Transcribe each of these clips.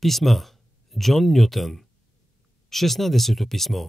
Писма. Джон Нютън. 16-то писмо.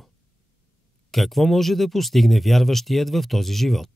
Какво може да постигне вярващият в този живот?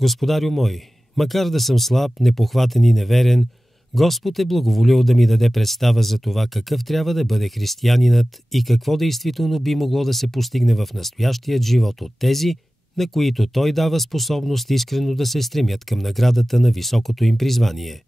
Господарю мой, макар да съм слаб, непохватен и неверен, Господ е благоволил да ми даде представа за това какъв трябва да бъде християнинът и какво действително би могло да се постигне в настоящият живот от тези, на които Той дава способност искрено да се стремят към наградата на високото им призвание –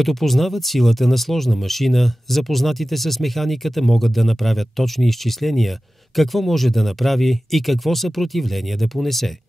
като познават силата на сложна машина, запознатите с механиката могат да направят точни изчисления, какво може да направи и какво съпротивление да понесе.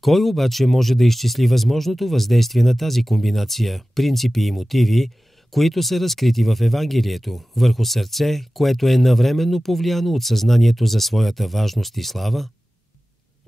Кой обаче може да изчисли възможното въздействие на тази комбинация, принципи и мотиви, които са разкрити в Евангелието, върху сърце, което е навременно повлияно от съзнанието за своята важност и слава?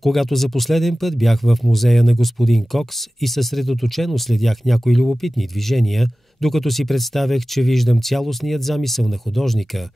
Когато за последен път бях в музея на господин Кокс и съсредоточено следях някои любопитни движения, докато си представях, че виждам цялостният замисъл на художника,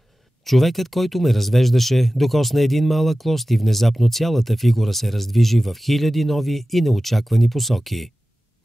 човекът, който ме развеждаше, докосна един малък лост и внезапно цялата фигура се раздвижи в хиляди нови и неочаквани посоки.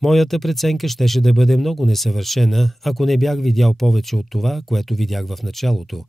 Моята преценка щеше да бъде много несъвършена, ако не бях видял повече от това, което видях в началото.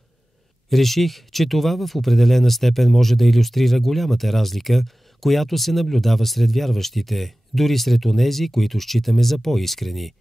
Реших, че това в определена степен може да иллюстрира голямата разлика – която се наблюдава сред вярващите, дори сред онези, които считаме за по-искрени.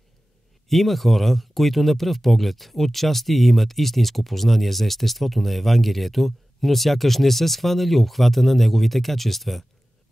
Има хора, които на пръв поглед отчасти имат истинско познание за естеството на Евангелието, но сякаш не са схванали обхвата на неговите качества.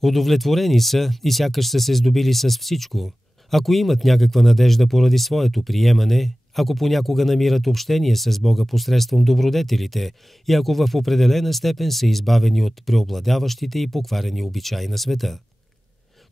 Удовлетворени са и сякаш са се здобили с всичко. Ако имат някаква надежда поради своето приемане, ако понякога намират общение с Бога посредством добродетелите и ако в определена степен са избавени от преобладаващите и покварени обичаи на света.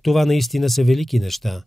Това наистина са велики неща.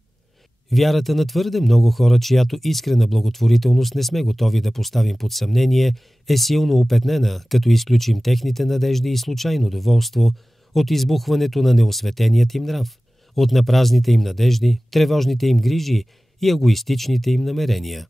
Вярата на твърде много хора, чиято искрена благотворителност не сме готови да поставим под съмнение, е силно опетнена, като изключим техните надежди и случайно доволство от избухването на неосветеният им нрав, от напразните им надежди, тревожните им грижи и егоистичните им намерения.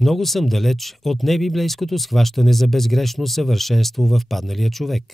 Много съм далеч от небиблейското схващане за безгрешно съвършенство в падналия човек.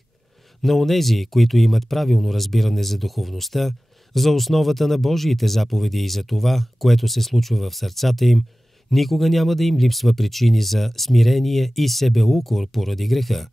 На онези, които имат правилно разбиране за духовността, за основата на Божиите заповеди и за това, което се случва в сърцата им, никога няма да им липсва причини за смирение и себеукор поради греха.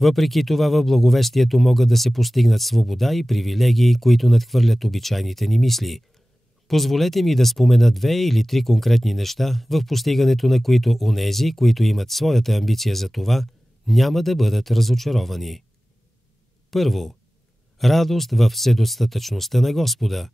Въпреки това в благовестието могат да се постигнат свобода и привилегии, които надхвърлят обичайните ни мисли – Позволете ми да спомена две или три конкретни неща, в постигането на които онези, които имат своята амбиция за това, няма да бъдат разочаровани. Първо, радост в вседостатъчността на Господа.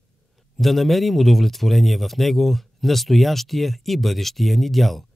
Да намерим удовлетворение в Него, настоящия и бъдещия ни дял –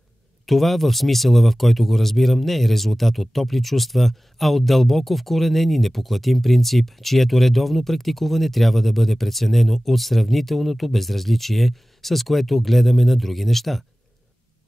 това в смисъла, в който го разбирам, не е резултат от топли чувства, а от дълбоко вкоренен и непоклатим принцип, чието редовно практикуване трябва да бъде преценено от сравнителното безразличие, с което гледаме на други неща.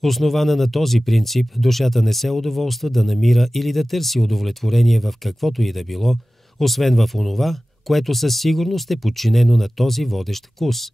Основана на този принцип, душата не се удоволства да намира или да търси удовлетворение в каквото и да било, освен в онова, което със сигурност е подчинено на този водещ вкус.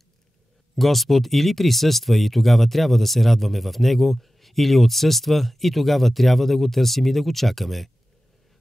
Господ или присъства и тогава трябва да се радваме в Него – или отсъства и тогава трябва да го търсим и да го чакаме.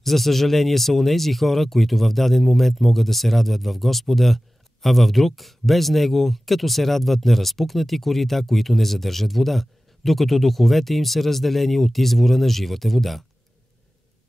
За съжаление са унези хора, които в даден момент могат да се радват в Господа, а в друг, без Него, като се радват на разпукнати корита, които не задържат вода, докато духовете им са разделени от извора на живата вода.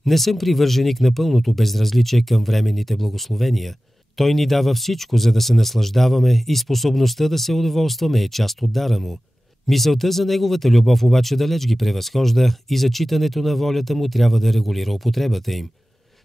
Не съм привърженик на пълното безразличие към временните благословения. Той ни дава всичко, за да се наслаждаваме и способността да се удоволстваме е част от дара му – Мисълта за неговата любов обаче далеч ги превъзхожда и зачитането на волята му трябва да регулира употребата им.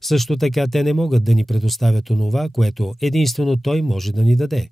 Също така те не могат да ни предоставят онова, което единствено той може да ни даде.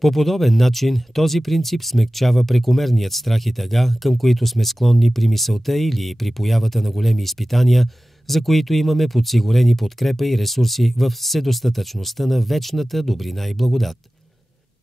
По подобен начин този принцип смекчава прекомерният страх и тъга, към които сме склонни при мисълта или при появата на големи изпитания, за които имаме подсигурени подкрепа и ресурси в вседостатъчността на вечната добрина и благодат.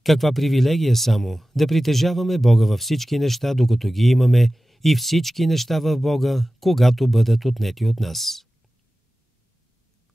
Каква привилегия само да притежаваме Бога във всички неща, докато ги имаме, и всички неща в Бога, когато бъдат отнети от нас.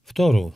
Второ.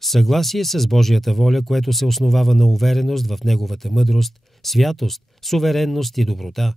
Съгласие с Божията воля, което се основава на увереност в Неговата мъдрост, святост, суверенност и доброта.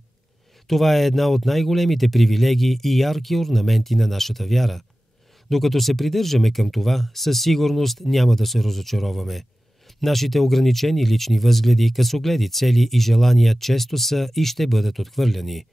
Това е една от най-големите привилегии и ярки орнаменти на нашата вяра. Докато се придържаме към това, със сигурност няма да се разочароваме – Нашите ограничени лични възгледи, късогледи цели и желания често са и ще бъдат отхвърляни.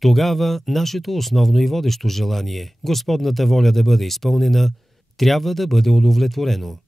Тогава нашето основно и водещо желание, Господната воля да бъде изпълнена, трябва да бъде удовлетворено.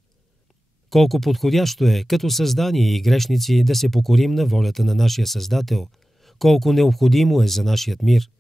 Колко подходящо е, като създание и грешници, да се покорим на волята на нашия Създател, колко необходимо е за нашият мир.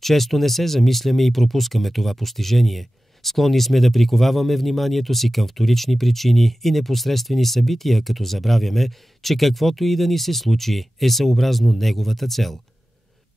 Често не се замисляме и пропускаме това постижение. Склонни сме да приковаваме вниманието си към вторични причини и непосредствени събития, като забравяме, че каквото и да ни се случи е съобразно неговата цел.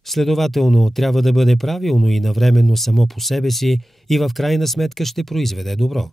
Следователно, трябва да бъде правилно и навременно само по себе си и в крайна сметка ще произведе добро.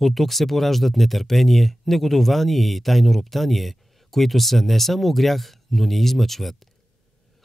От тук се пораждат нетърпение, негодование и тайно роптание, които са не само грях, но ни измъчват.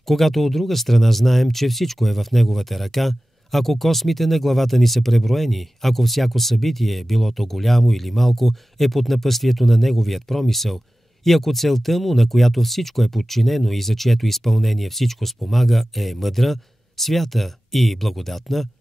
Когато от друга страна знаем, че всичко е в неговата ръка, ако космите на главата ни са преброени, ако всяко събитие, било то голямо или малко, е под напъствието на неговият промисъл, и ако целта му, на която всичко е подчинено и за чието изпълнение всичко спомага, е мъдра, свята и благодатна –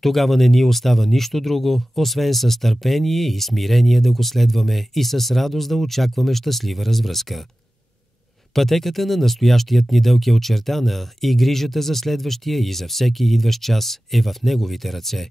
тогава не ни остава нищо друго, освен с търпение и смирение да го следваме и с радост да очакваме щастлива развръзка. Пътеката на настоящият ни дълг е очертана и грижата за следващия и за всеки идващ час е в неговите ръце.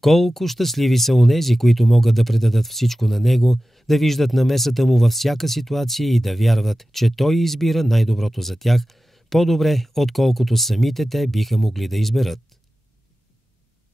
Колко щастливи са онези, които могат да предадат всичко на него, да виждат намесата му във всяка ситуация и да вярват, че той избира най-доброто за тях, по-добре, отколкото самите те биха могли да изберат.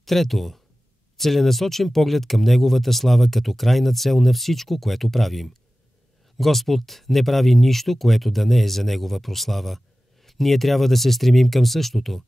Трето. Целенасочен поглед към Неговата слава като крайна цел на всичко, което правим. Господ не прави нищо, което да не е за Негова прослава. Ние трябва да се стремим към същото.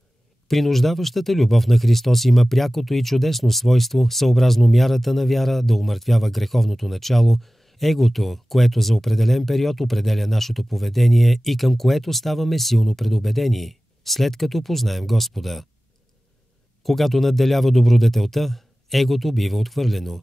Принуждаващата любов на Христос има прякото и чудесно свойство, съобразно мярата на вяра, да умъртвява греховното начало, егото, което за определен период определя нашето поведение и към което ставаме силно предубедени, след като познаем Господа. Когато надделява добродетелта, егото бива отхвърлено.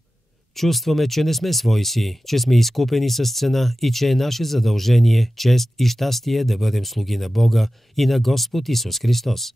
Чувстваме, че не сме свои си, че сме изкупени с цена и че е наше задължение, чест и щастие да бъдем слуги на Бога и на Господ Исус Христос.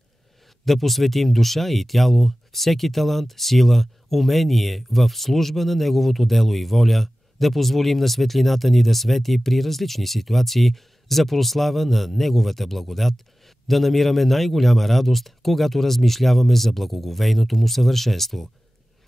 Да посветим душа и тяло, всеки талант, сила, умение в служба на Неговото дело и воля, да позволим на светлината ни да свети при различни ситуации за прослава на Неговата благодат – да намираме най-голяма радост, когато размишляваме за благоговейното му съвършенство.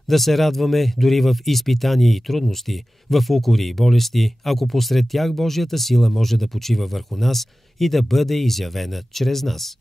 Да се радваме дори в изпитания и трудности, в укори и болести, ако посред тях Божията сила може да почива върху нас и да бъде изявена чрез нас.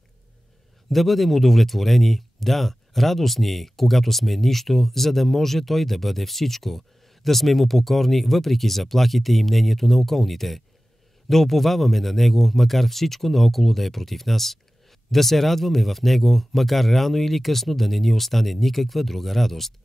Да бъдем удовлетворени, да, радостни, когато сме нищо, за да може Той да бъде всичко, да сме му покорни въпреки заплахите и мнението на околните – да оповаваме на Него, макар всичко наоколо да е против нас – да се радваме в Него, макар рано или късно да не ни остане никаква друга радост.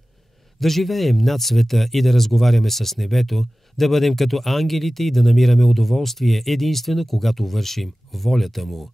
Да живеем над света и да разговаряме с небето, да бъдем като ангелите и да намираме удоволствие единствено когато вършим волята Му.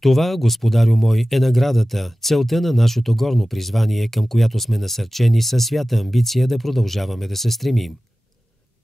Това, Господарю мой, е наградата, целта на нашето горно призвание, към която сме насърчени със свята амбиция да продължаваме да се стремим.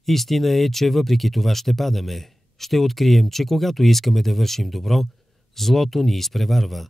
Истина е, че въпреки това ще падаме. Ще открием, че когато искаме да вършим добро – Злото ни изпреварва.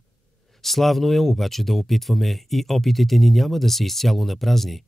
Славно е обаче да опитваме и опитите ни няма да са изцяло на празни.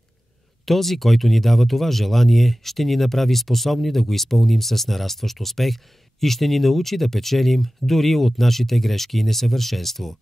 Този, който ни дава това желание, ще ни направи способни да го изпълним с нарастващ успех и ще ни научи да печелим дори от нашите грешки и несъвършенство.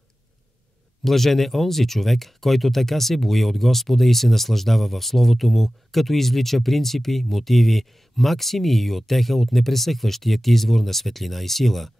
Блажен е онзи човек, който така се бои от Господа и се наслаждава в Словото Му, като извлича принципи, мотиви, максими и отеха от непресъхващият извор на светлина и сила –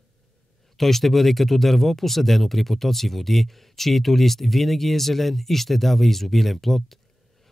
той ще бъде като дърво, посадено при потоци води, чието лист винаги е зелен и ще дава изобилен плод.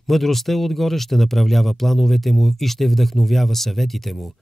Мъдростта отгоре ще направлява плановете му и ще вдъхновява съветите му.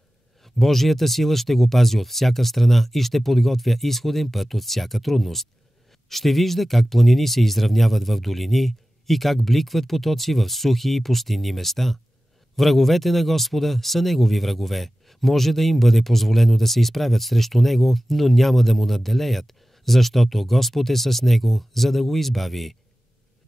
Божията сила ще го пази от всяка страна и ще подготвя изходен път от всяка трудност. Ще вижда как планини се изравняват в долини и как бликват потоци в сухи и пустинни места. Враговете на Господа са негови врагове – може да им бъде позволено да се изправят срещу него, но няма да му надделеят, защото Господ е с него, за да го избави.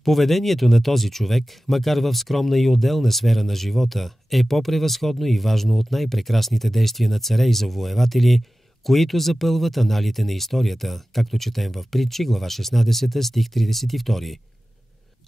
Поведението на този човек, макар в скромна и отделна сфера на живота, е по-превъзходно и важно от най-прекрасните действия на царе и завоеватели, които запълват аналите на историята, както четем в притчи, глава 16, стих 32.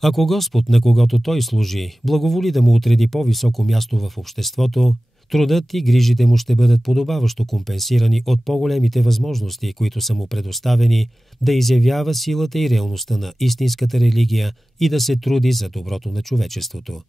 Ако Господ, на когото той служи, благоволи да му отреди по-високо място в обществото, Трудът и грижите му ще бъдат подобаващо компенсирани от по-големите възможности, които са му предоставени да изявява силата и реалността на истинската религия и да се труди за доброто на човечеството.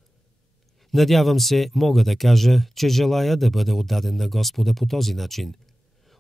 Надявам се, мога да кажа, че желая да бъда отдаден на Господа по този начин.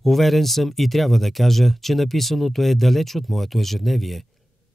Уверен съм и трябва да кажа, че написаното е далеч от моето ежедневие.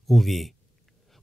Уви.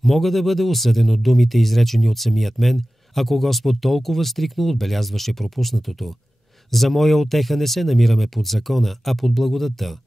Мога да бъда осъден от думите, изречени от самият мен, ако Господ толкова стрикно отбелязваше пропуснатото. За моя отеха не се намираме под закона, а под благодата.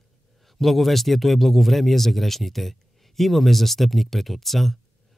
Благовестието е благовремие за грешните. Имаме застъпник пред Отца.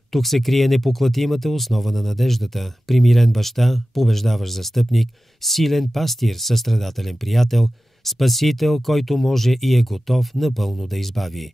Тук се крие непоклатимата основа на надеждата, примирен баща, побеждаващ застъпник, силен пастир, състрадателен приятел, спасител, който може и е готов напълно да избави.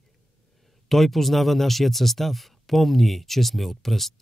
Той познава нашият състав, помни, че сме от пръст.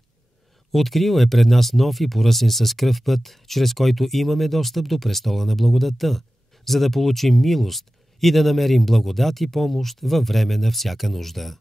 Открил е пред нас нов и поръсен с кръв път, чрез който имаме достъп до престола на благодата, за да получим милост и да намерим благодат и помощ във време на всяка нужда.